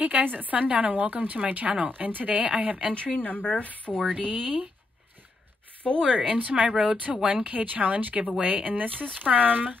Hey guys, it's Sundown and welcome to my channel. And today I have entry number 44 into my Road to 1K Challenge giveaway. And this is from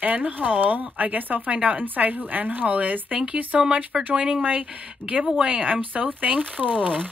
N Hall. I guess I'll find out inside who N Hall is. Thank you so much for joining my giveaway. I'm so thankful.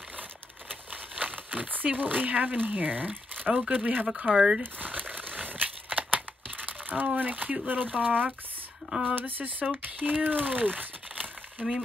Let's see what we have in here. Oh, good. We have a card. Oh, and a cute little box. Oh, this is so cute. Let me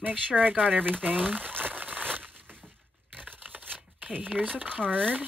make sure I got everything. Okay, here's a card.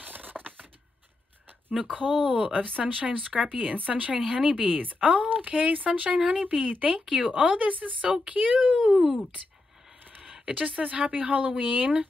Nicole of Sunshine Scrappy and Sunshine Honeybees. Oh, okay, Sunshine Honeybee. Thank you. Oh, this is so cute. It just says Happy Halloween.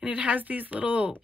And it has these little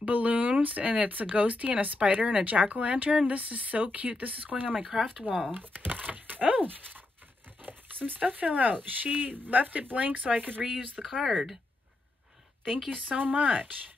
balloons. And it's a ghosty and a spider and a jack-o'-lantern. This is so cute. This is going on my craft wall. Oh, some stuff fell out. She left it blank so I could reuse the card. Thank you so much.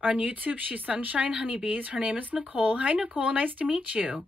On YouTube, she's Sunshine Honeybees. Her name is Nicole. Hi, Nicole. Nice to meet you.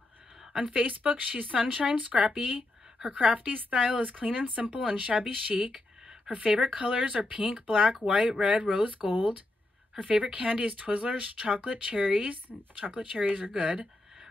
On Facebook, she's Sunshine Scrappy. Her crafty style is clean and simple and shabby chic. Her favorite colors are pink, black, white, red, rose, gold. Her favorite candy is Twizzlers chocolate cherries. Chocolate cherries are good.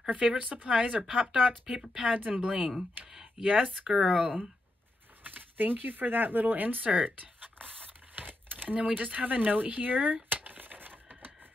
Her favorite supplies are Pop Dots, paper pads, and bling. Yes, girl. Thank you for that little insert. And then we just have a note here.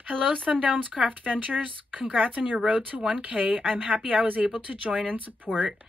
Hello, Sundowns Craftventures. Congrats on your road to 1K. I'm happy I was able to join and support.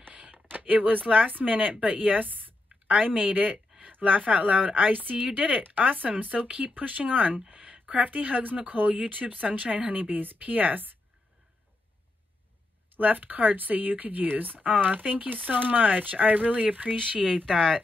It was last minute, but yes, I made it. Laugh out loud. I see you did it. Awesome. So keep pushing on. Crafty Hugs Nicole, YouTube Sunshine Honeybees. P.S left card so you could use. Aw, thank you so much. I really appreciate that.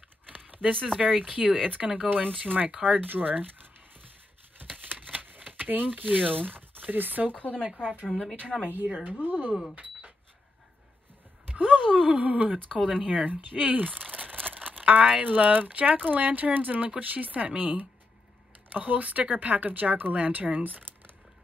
This is very cute. It's going to go into my card drawer. Thank you. It is so cold in my craft room. Let me turn on my heater. Ooh. Ooh, it's cold in here. Jeez. I love jack-o'-lanterns and look what she sent me. A whole sticker pack of jack-o'-lanterns.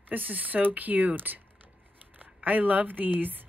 This is so cute. I love these.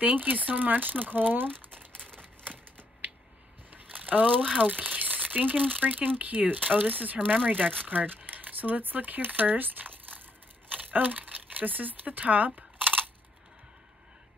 Thank you so much, Nicole. Oh, how stinking freaking cute. Oh, this is her Memorydex card. So let's look here first. Oh, this is the top.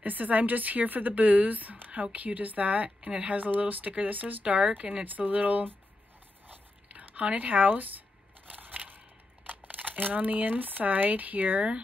It says, I'm just here for the booze. How cute is that? And it has a little sticker that says dark, and it's a little haunted house. And on the inside here,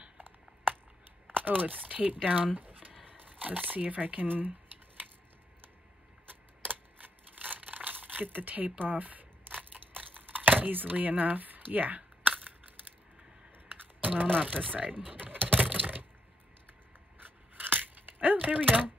oh, it's taped down. Let's see if I can get the tape off easily enough. Yeah. Well, not this side. Oh, there we go.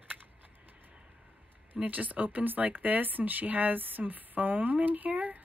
And it just opens like this, and she has some foam in here.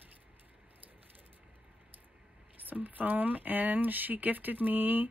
Some foam, and she gifted me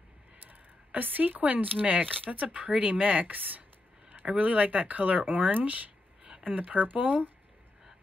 a sequins mix. That's a pretty mix. I really like that color orange and the purple.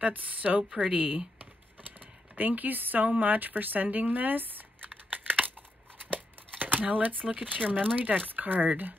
That's so pretty. Thank you so much for sending this. Now let's look at your Memorydex card.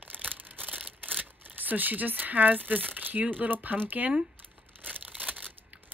So she just has this cute little pumpkin.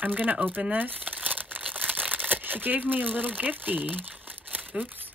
I'm going to open this. She gave me a little gifty. Oops.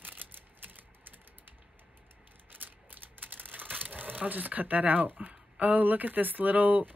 I'll just cut that out. Oh, look at this little,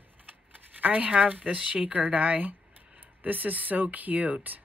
I have this shaker die. This is so cute.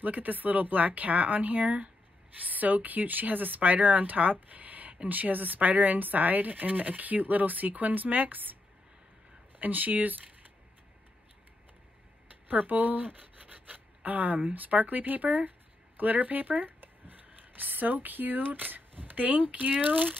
Look at this little black cat on here. So cute. She has a spider on top and she has a spider inside and a cute little sequins mix. And she used purple um, sparkly paper, glitter paper. So cute. Thank you.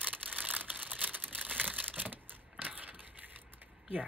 Yeah.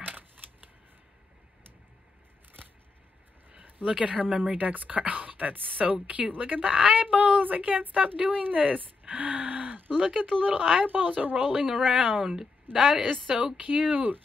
Look at her Memorydex card. Oh, that's so cute. Look at the eyeballs. I can't stop doing this. Look at the little eyeballs are rolling around. That is so cute.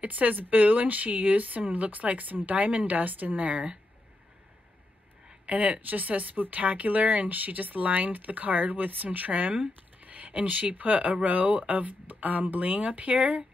It says boo and she used some, looks like some diamond dust in there. And it just says spooktacular and she just lined the card with some trim. And she put a row of um, bling up here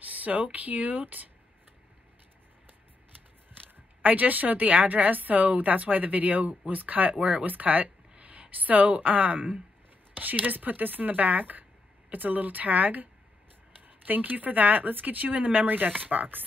So cute. I just showed the address, so that's why the video was cut where it was cut. So, um, she just put this in the back. It's a little tag. Thank you for that. Let's get you in the Memorydex box.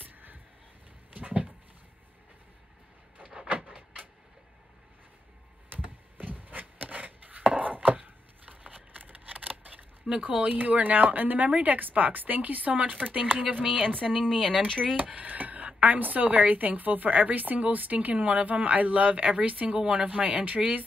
Nicole, you are now in the Memorydex box. Thank you so much for thinking of me and sending me an entry. I'm so very thankful for every single stinking one of them. I love every single one of my entries.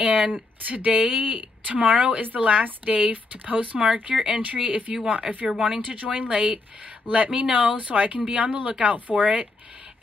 And today, tomorrow is the last day to postmark your entry. If you want, if you're wanting to join late, let me know so I can be on the lookout for it.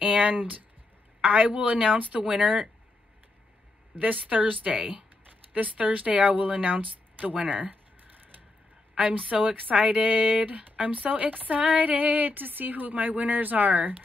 And I will announce the winner this Thursday. This Thursday, I will announce the winner. I'm so excited. I'm so excited to see who my winners are.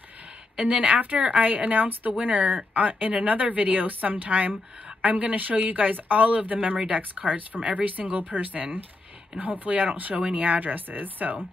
And then after I announce the winner uh, in another video sometime, I'm going to show you guys all of the Memorydex cards from every single person. And hopefully I don't show any addresses. So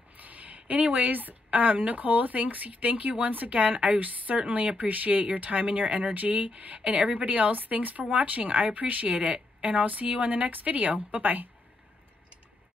anyways, um, Nicole, thanks. Thank you once again. I certainly appreciate your time and your energy. And everybody else, thanks for watching. I appreciate it. And I'll see you on the next video. Bye-bye.